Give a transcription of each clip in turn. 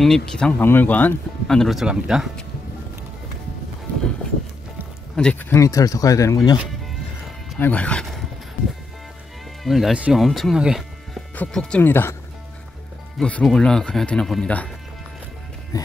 국립기상박물관 안으로 들어갑니다. 아직 100m를 더 가야 되는군요. 아이고 아이고. 오늘 날씨가 엄청나게 푹푹 찝니다. 이곳으로 올라가야 되나 봅니다. 네.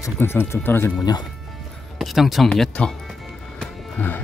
접근성이 좀 떨어지는군요. 기상청 예터. 아,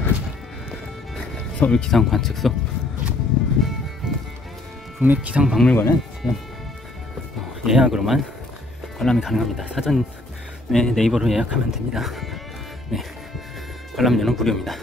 서울 기상 관측소. 국립기상박물관은 지금 어, 예약으로만 관람이 가능합니다. 사전에 네이버로 예약하면 됩니다. 네. 관람료는 무료입니다.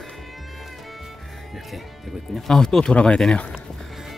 이렇게 되고 있군요. 아, 또 돌아가야 되네요.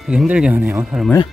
되게 힘들게 하네요, 사람을.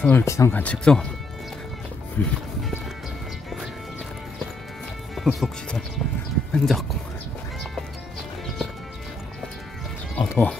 서울 기상관측소. 음. 후속시설. 흔적공. 아, 더워.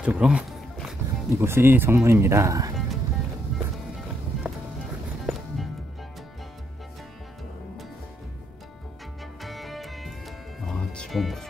이쪽으로. 이곳이 정문입니다.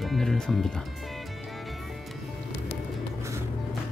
하늘을 삽니다.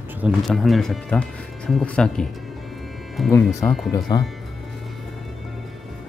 조선인전 하늘을 살피다 삼국사기, 한국유사, 고려사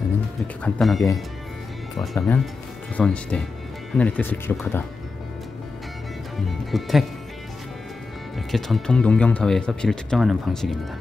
는 이렇게 간단하게 왔다면 조선시대 하늘의 뜻을 기록하다 음, 우택 이렇게 전통 농경사회에서 비를 측정하는 방식입니다.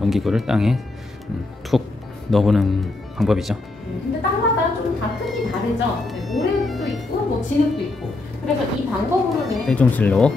농기구를 땅에 음, 툭 넣어보는 방법이죠. 음, 근데 땅마다 좀 다 크기 다르죠. 네, 모래도 있고 뭐 진흙도 있고. 그래서 이 방법으로는 세종실록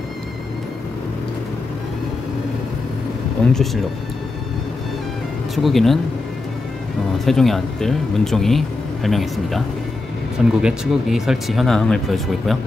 영주실록 치구기는 어, 세종의 아들 문종이 발명했습니다. 전국의 치구기 설치 현황을 보여주고 있고요.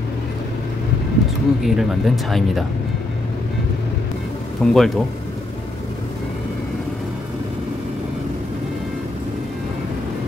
치구기를 만든 자입니다. 동궐도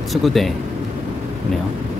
치구대네요.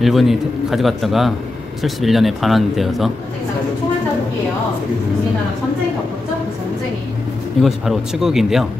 일본이 태- 가져갔다가 71년에 반환되어서 당시 총알 자국이에요. 우리나라 전쟁이 겪었죠. 그 전쟁이 이것이 바로 치국인데요.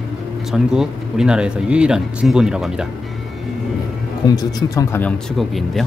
전국 우리나라에서 유일한 진본이라고 합니다. 네, 공주 충청 가명 치국인데요.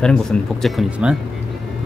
다른 곳은 복제품이지만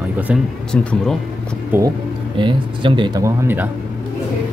어, 이것은 진품으로 국보에 지정되어 있다고 합니다. 그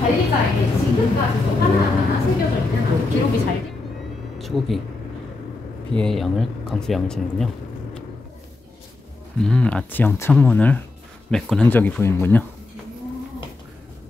관리자에게 지금까지도 하나하나 새겨져 있는 기록이 잘 돼. 치국이 비의 양을 강수량을 재는군요. 음, 아치형 창문을 메꾼 흔적이 보이는군요.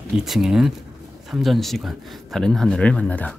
2층에는 삼전시관 다른 하늘을 만나다.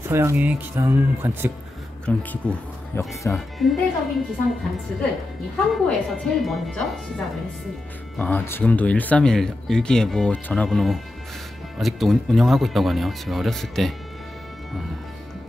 서양의 기상 관측 그런 기구 역사. 근대적인 기상 관측을 이 항구에서 제일 먼저 시작을 했습니다. 아 지금도 131 일기예보 전화번호 아직도 운- 운영하고 있다고 하네요. 제가 어렸을 때 어,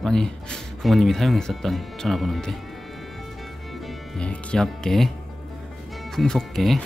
많이 부모님이 사용했었던 전화번호인데. 예, 기압계 풍속계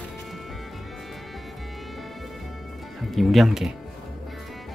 자기 우량계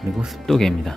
그리고 습도계입니다.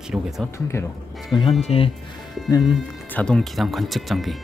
기록에서 통계로 지금 현재는 자동 기상 관측 장비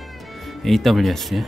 AWS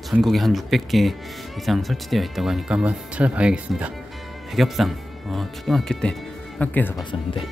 전국에 한 600개 이상 설치되어 있다고 하니까 한번 찾아봐야겠습니다. 백엽상 어, 초등학교 때 학교에서 봤었는데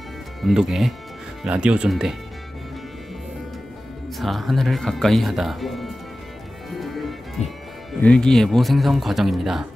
온도계 라디오 존대 4. 하늘을 가까이 하다 예, 일기예보 생성 과정입니다.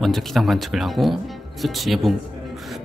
먼저 기상 관측을 하고 수치 예보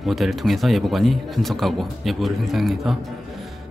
모델을 통해서 예보관이 분석하고 예보를 생성해서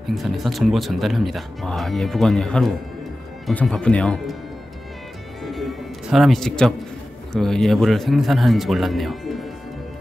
생산해서 정보 전달을 합니다. 와 예보관이 하루 엄청 바쁘네요. 사람이 직접 그 예보를 생산하는지 몰랐네요.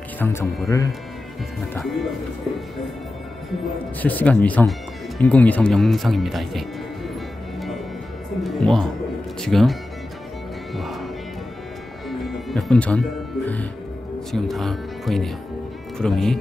기상 정보를 생산하다. 실시간 위성, 인공위성 영상입니다. 이게. 와, 지금 와, 몇 분 전 지금 다 보이네요. 구름이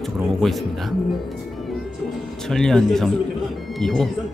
이쪽으로 오고 있습니다. 천리안 위성 2호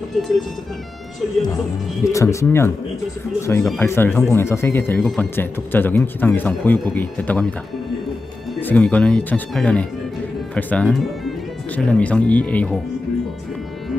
2010년 저희가 발사를 성공해서 세계에서 일곱 번째 독자적인 기상위성 보유국이 됐다고 합니다. 지금 이거는 2018년에 발사한 칠렌 위성 2A호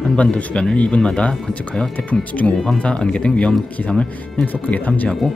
한반도 주변을 2분마다 관측하여 태풍, 집중호우, 황사, 안개 등 위험 기상을 신속하게 탐지하고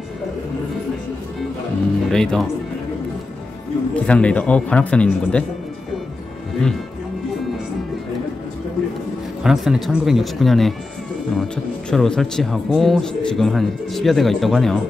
음, 레이더 기상 레이더 어 관악산에 있는 건데 음. 관악산에 1969년에 어, 최초로 설치하고 지금 한 10여 대가 있다고 하네요.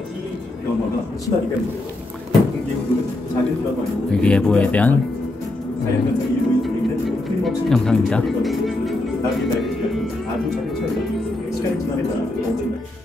여기 예보에 대한 틀림없이 영상입니다.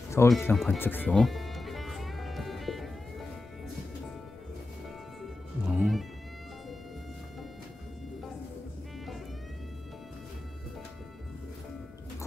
서울 기상 관측소.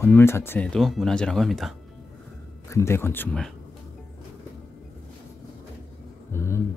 건물 자체에도 문화재라고 합니다. 근대 건축물. 음.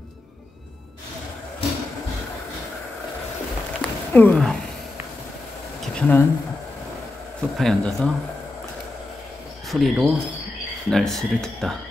이렇게 편한 소파에 앉아서 소리로 날씨를 듣다.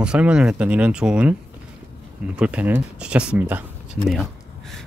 어, 설문을 했던 이런 좋은 음, 볼펜을 주셨습니다. 좋네요.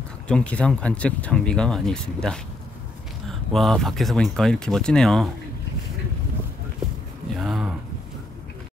각종 기상 관측 장비가 많이 있습니다. 와 밖에서 보니까 이렇게 멋지네요. 야